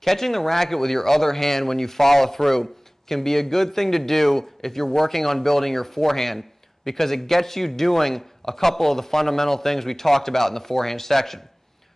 Catching the racket with your other hand when you follow through can be a good thing to do if you're working on building your forehand because it gets you doing a couple of the fundamental things we talked about in the forehand section.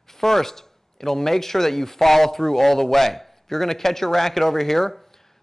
First, it'll make sure that you follow through all the way. If you're going to catch your racket over here,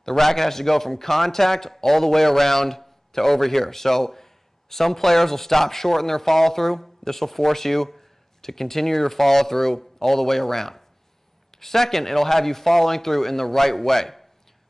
the racket has to go from contact all the way around to over here. So some players will stop short in their follow through. This will force you to continue your follow through all the way around. Second, it'll have you following through in the right way.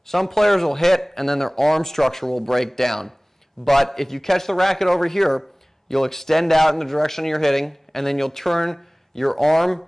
Some players will hit and then their arm structure will break down. But if you catch the racket over here, you'll extend out in the direction you're hitting and then you'll turn your arm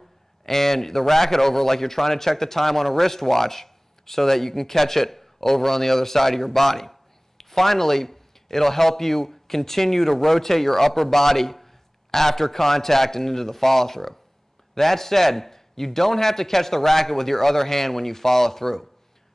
and the racket over like you're trying to check the time on a wristwatch so that you can catch it over on the other side of your body. Finally, it'll help you continue to rotate your upper body after contact and into the follow through. That said, you don't have to catch the racket with your other hand when you follow through.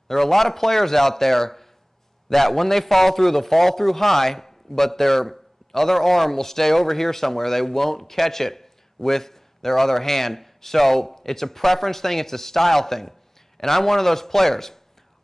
There are a lot of players out there that when they fall through, they'll fall through high, but their other arm will stay over here somewhere. They won't catch it with their other hand. So it's a preference thing, it's a style thing. And I'm one of those players.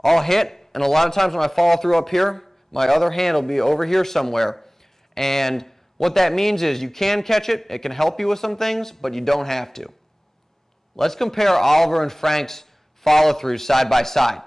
I'll hit, and a lot of times when I follow through up here, my other hand will be over here somewhere. And what that means is you can catch it, it can help you with some things, but you don't have to. Let's compare Oliver and Frank's follow throughs side by side.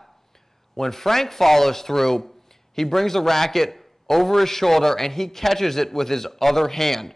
When Frank follows through, he brings the racket over his shoulder and he catches it with his other hand.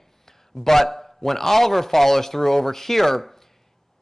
But when Oliver follows through over here,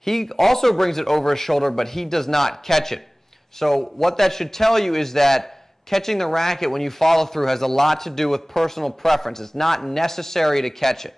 he also brings it over his shoulder, but he does not catch it. So what that should tell you is that catching the racket when you follow through has a lot to do with personal preference. It's not necessary to catch it.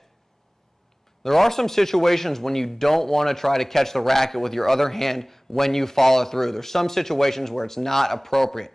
There are some situations when you don't want to try to catch the racket with your other hand when you follow through. There's some situations where it's not appropriate.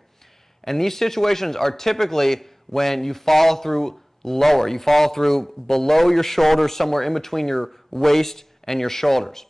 And these situations are typically when you follow through lower. You follow through below your shoulders, somewhere in between your waist and your shoulders.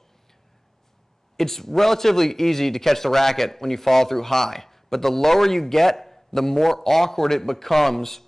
It's relatively easy to catch the racket when you follow through high. But the lower you get, the more awkward it becomes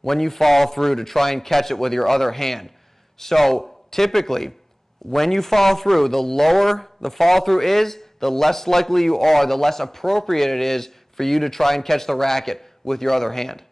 when you follow through to try and catch it with your other hand. So typically, when you fall through, the lower the fall through is, the less likely you are, the less appropriate it is for you to try and catch the racket with your other hand.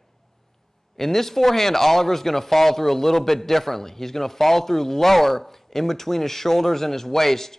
In this forehand, Oliver's going to fall through a little bit differently. He's going to fall through lower in between his shoulders and his waist.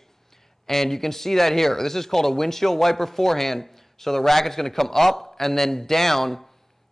And you can see that here. This is called a windshield wiper forehand. So the racket's going to come up and then down.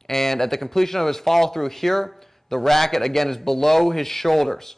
And at the completion of his fall through here, the racket again is below his shoulders.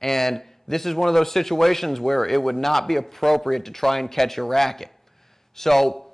And this is one of those situations where it would not be appropriate to try and catch a racket. So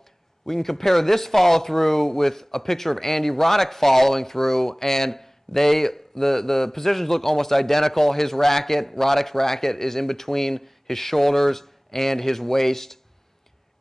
we can compare this follow through with a picture of Andy Roddick following through, and they the, the positions look almost identical. His racket, Roddick's racket, is in between his shoulders and his waist.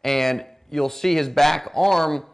And you'll see his back arm,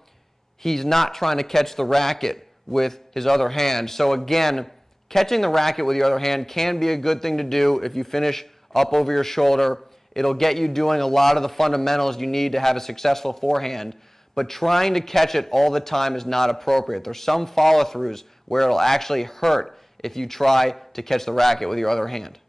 he's not trying to catch the racket with his other hand. So again, Catching the racket with your other hand can be a good thing to do if you finish up over your shoulder. It'll get you doing a lot of the fundamentals you need to have a successful forehand. But trying to catch it all the time is not appropriate. There's some follow throughs where it'll actually hurt if you try to catch the racket with your other hand.